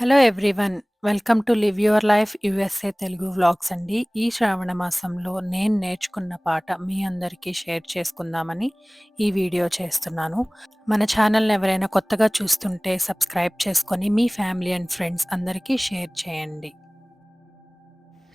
Hello everyone welcome to live your life USA Telugu vlogs అండి. ఈ శ్రావణ మాసంలో నేను నేర్చుకున్న పాట మీ అందరికీ షేర్ చేసుకుందామని ఈ వీడియో చేస్తున్నాను. మన ఛానల్ని ఎవరైనా కొత్తగా చూస్తుంటే సబ్స్క్రైబ్ చేసుకొని మీ ఫ్యామిలీ అండ్ ఫ్రెండ్స్ అందరికీ షేర్ చేయండి.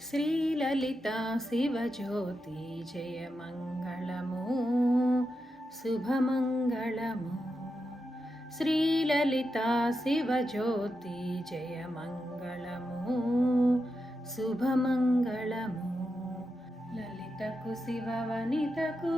శ్రీలలిత శివజ్యోతి జయమంగళము శుభమంగళము. శ్రీలలితా శివజ్యోతి జయమంగళము శుభమంగళము లలితకు శివవనితకు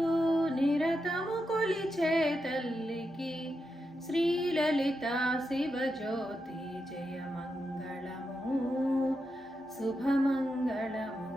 నిరతము కొలిచే తల్లికి శ్రీలలితా శివజ్యోతి జయమంగళము శుభమంగళము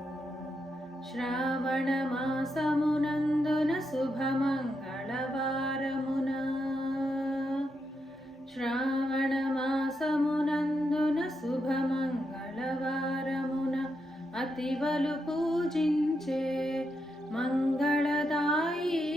శ్రావణ మాసమునందున దివలు పూజించే మంగళదాయి.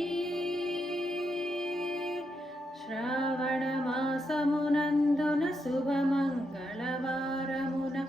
శ్రావణ మాసమునందున శుభమంగళవారమున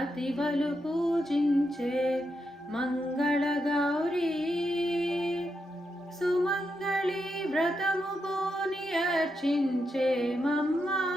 అతివలు పూజించే మంగళగౌరీ. సుమంగళి వ్రతము పోని అర్చించే మమ్మా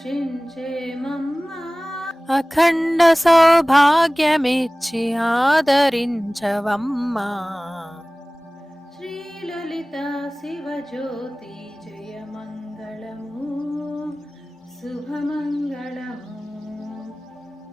అర్చించే మమ్మా అఖండ సౌభాగ్యమిచ్చి ఆదరించవమ్మా. శ్రీలలిత శివజ్యోతి జయ మంగళము శుభమంగళము.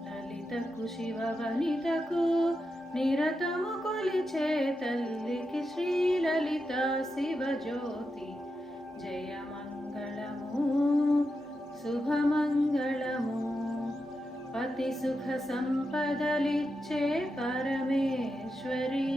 లలితకు శివ వనితకు నిరతము కొలిచే తల్లికి శ్రీలలిత శివజ్యోతి జయ सुखसम्पदलिच्छे परमेश्वरी।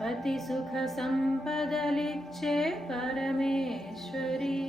पतिसुखसम्पदलिच्छे परमेश्वरी।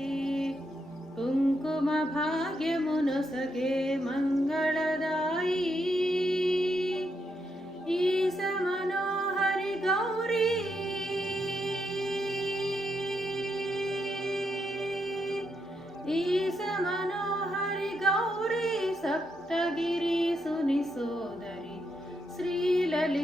कुङ्कुमभाग्यमुनसके मङ्गलदा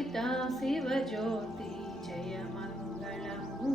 శ్రీలలిత శివజ్యోతి జయ మంగళము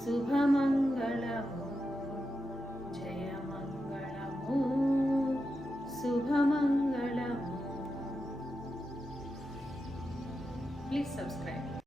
శుభమంగళము జయ మంగళము శుభమంగళము ప్లీజ్ సబ్స్క్రైబ్